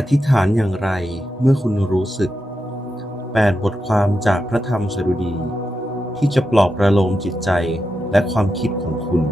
อธิษฐานอย่างไรเมื่อคุณรู้สึก 8 บทความจากพระธรรมสดุดี ที่จะปลอบประโลมจิตใจและความคิดของคุณ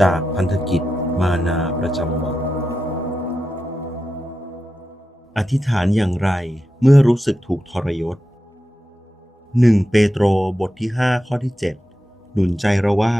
จากพันธกิจมานาประจำวัน อธิษฐานอย่างไรเมื่อรู้สึกถูกทรยศ 1 เปโตรบทที่ 5 ข้อที่ 7 หนุนใจเราว่า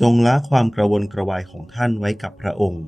จงละความกระวนกระวายของท่านไว้กับพระองค์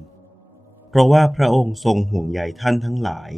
เพราะว่าพระองค์ทรงห่วงใยท่านทั้งหลาย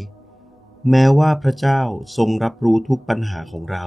แม้ว่าพระเจ้าทรงรับรู้ทุกปัญหาของเรา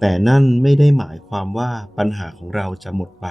แต่นั่นไม่ได้หมายความว่าปัญหาของเราจะหมดไป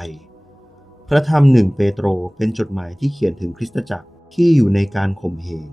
พระธรรมหนึ่งเปโตรเป็นจดหมายที่เขียนถึงคริสตจักรที่อยู่ในการข่มเหง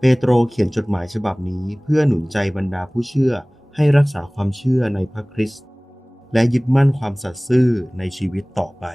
เปโตรเขียนจดหมายฉบับนี้เพื่อหนุนใจบรรดาผู้เชื่อให้รักษาความเชื่อในพระคริสต์และยึดมั่นความสัตย์ซื่อในชีวิตต่อไป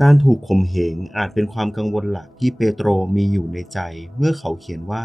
การถูกข่มเหงอาจเป็นความกังวลหลักที่เปโตรมีอยู่ในใจเมื่อเขาเขียนว่า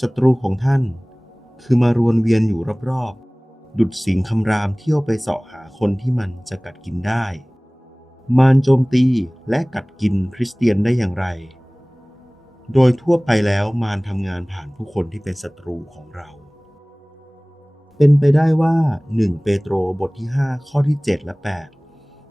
ศัตรูของท่าน คือมารวนเวียนอยู่รอบๆ ดุดสิงคำรามเที่ยวไปเสาะหาคนที่มันจะกัดกินได้ มารโจมตีและกัดกินคริสเตียนได้อย่างไร โดยทั่วไปแล้วมารทำงานผ่านผู้คนที่เป็นศัตรูของเรา เป็นไปได้ว่า 1 เปโตรบทที่ 5 ข้อที่ 7 และ 8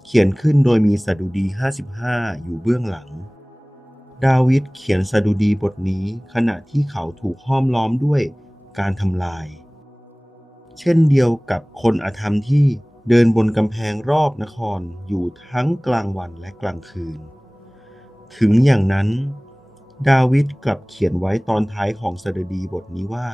เขียนขึ้นโดยมีสดุดี 55 อยู่เบื้องหลัง ดาวิดเขียนสดุดีบทนี้ขณะที่เขาถูกห้อมล้อมด้วยการทำลาย เช่นเดียวกับคนอธรรมที่เดินบนกำแพงรอบนครอยู่ทั้งกลางวันและกลางคืน ถึงอย่างนั้น ดาวิดกลับเขียนไว้ตอนท้ายของสดุดีบทนี้ว่า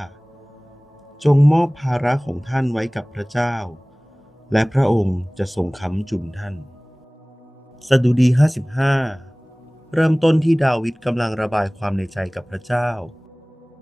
จงมอบภาระของท่านไว้กับพระเจ้า และพระองค์จะทรงค้ำจุนท่าน สดุดี 55 เริ่มต้นที่ดาวิดกำลังระบายความในใจกับพระเจ้า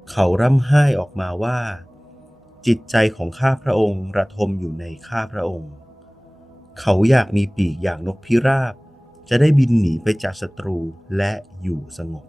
เขาร่ำไห้ออกมาว่า จิตใจของข้าพระองค์ระทมอยู่ในข้าพระองค์ เขาอยากมีปีกอย่างนกพิราบ จะได้บินหนีไปจากศัตรูและอยู่สงบ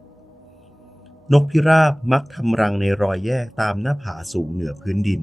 นกพิราบมักทำรังในรอยแยกตามหน้าผาสูงเหนือพื้นดิน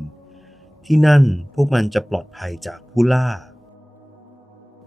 ที่นั่นพวกมันจะปลอดภัยจากผู้ล่า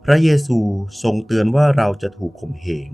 พระเยซูทรงเตือนว่าเราจะถูกข่มเหง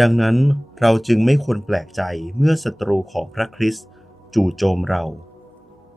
ดังนั้นเราจึงไม่ควรแปลกใจเมื่อศัตรูของพระคริสต์จู่โจมเรา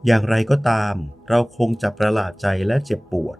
อย่างไรก็ตาม เราคงจะประหลาดใจและเจ็บปวด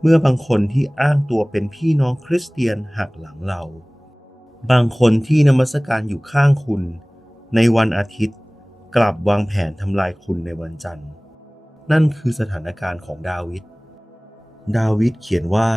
เมื่อบางคนที่อ้างตัวเป็นพี่น้องคริสเตียนหักหลังเรา บางคนที่นมัสการอยู่ข้างคุณ ในวันอาทิตย์ กลับวางแผนทำลายคุณในวันจันทร์ นั่นคือสถานการณ์ของดาวิด ดาวิดเขียนว่า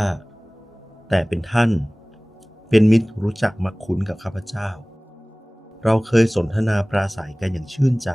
แต่เป็นท่าน เป็นมิตรรู้จักมักคุ้นกับข้าพเจ้า เราเคยสนทนาปราศัยกันอย่างชื่นใจ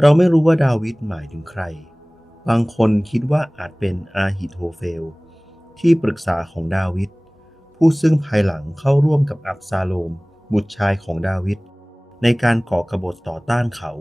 เราไม่รู้ว่าดาวิดหมายถึงใคร บางคนคิดว่าอาจเป็นอาหิโทเฟล ที่ปรึกษาของดาวิด ผู้ซึ่งภายหลังเข้าร่วมกับอับซาโลม บุตรชายของดาวิดในการก่อกบฏต่อต้านเขา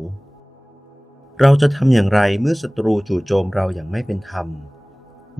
เราจะทำอย่างไรเมื่อศัตรูจู่โจมเราอย่างไม่เป็นธรรม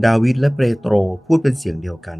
ดาวิดและเปโตรพูดเป็นเสียงเดียวกัน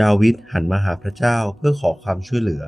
ดาวิดหันมาหาพระเจ้าเพื่อขอความช่วยเหลือ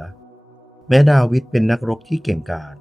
แม้ดาวิดเป็นนักรบที่เก่งกาจ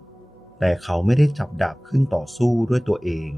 แต่เขาไม่ได้จับดาบขึ้นต่อสู้ด้วยตัวเอง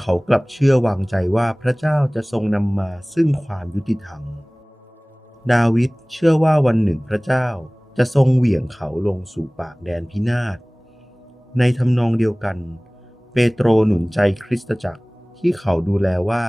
เขากลับเชื่อวางใจว่าพระเจ้าจะทรงนำมาซึ่งความยุติธรรม ดาวิดเชื่อว่าวันหนึ่งพระเจ้าจะทรงเหวี่ยงเขาลงสู่ปากแดนพินาศ ในทำนองเดียวกัน เปโตรหนุนใจคริสตจักรที่เขาดูแลว่า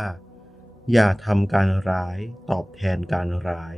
อย่าทำการร้ายตอบแทนการร้าย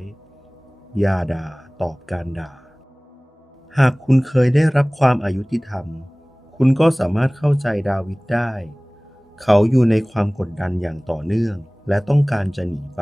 อย่าด่าตอบการด่า หากคุณเคยได้รับความอายุติธรรม คุณก็สามารถเข้าใจดาวิดได้ เขาอยู่ในความกดดันอย่างต่อเนื่อง และต้องการจะหนีไป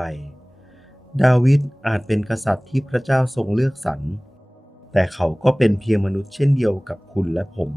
ดาวิดอาจเป็นกษัตริย์ที่พระเจ้าทรงเลือกสรรแต่เขาก็เป็นเพียงมนุษย์เช่นเดียวกับคุณและผม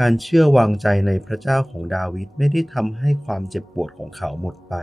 การเชื่อวางใจในพระเจ้าของดาวิดไม่ได้ทำให้ความเจ็บปวดของเขาหมดไป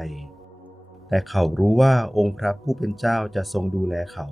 แต่เขารู้ว่าองค์พระผู้เป็นเจ้าจะทรงดูแลเขา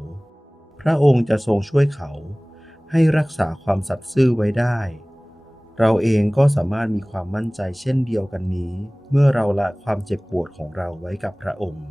พระองค์จะทรงช่วยเขาให้รักษาความสัตย์ซื่อไว้ได้ เราเองก็สามารถมีความมั่นใจเช่นเดียวกันนี้ เมื่อเราละความเจ็บปวดของเราไว้กับพระองค์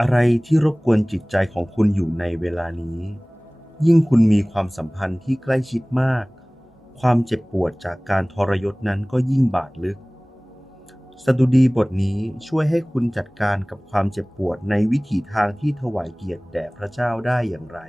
อะไรที่รบกวนจิตใจของคุณอยู่ในเวลานี้ ยิ่งคุณมีความสัมพันธ์ที่ใกล้ชิดมาก ความเจ็บปวดจากการทรยศนั้นก็ยิ่งบาดลึก สดุดีบทนี้ช่วยให้คุณจัดการกับความเจ็บปวดในวิถีทางที่ถวายเกียรติแด่พระเจ้าได้อย่างไร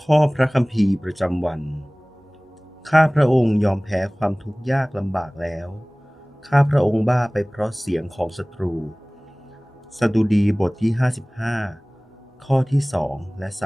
ข้อพระคัมภีร์ประจำวัน ข้าพระองค์ยอมแพ้ความทุกข์ยากลำบากแล้ว ข้าพระองค์บ้าไปเพราะเสียงของศัตรู สดุดีบทที่ 55 ข้อที่ 2 และ 3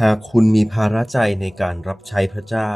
หากคุณมีภาระใจในการรับใช้พระเจ้า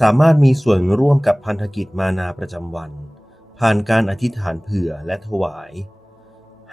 สามารถมีส่วนร่วมกับพันธกิจมานาประจำวัน ผ่านการอธิษฐานเผื่อและถวาย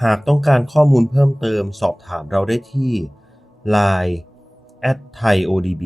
หากต้องการข้อมูลเพิ่มเติมสอบถามเราได้ที่ Line at thaiodb